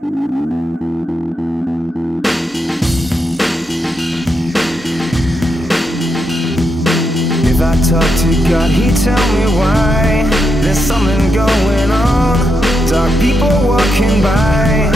If I talk to God, He tell me why. There's something going on. Dark people walking by.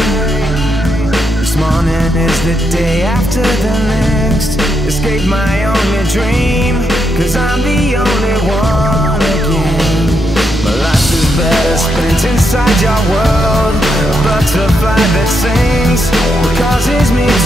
This morning is the day after the next. Escape my only dream Cause I'm the only one.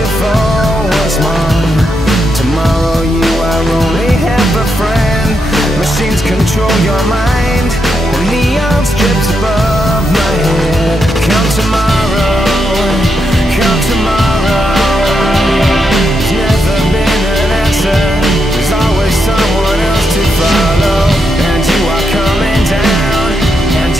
beautiful.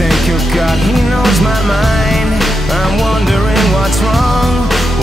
thank you God, he knows my mind I'm wondering what's wrong,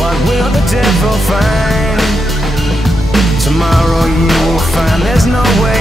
what will the devil find? Tomorrow you will find there's no way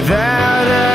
without a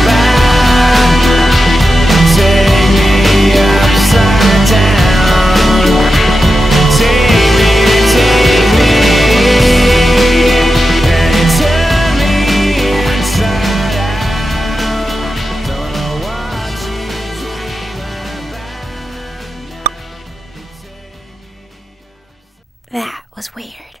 was weird.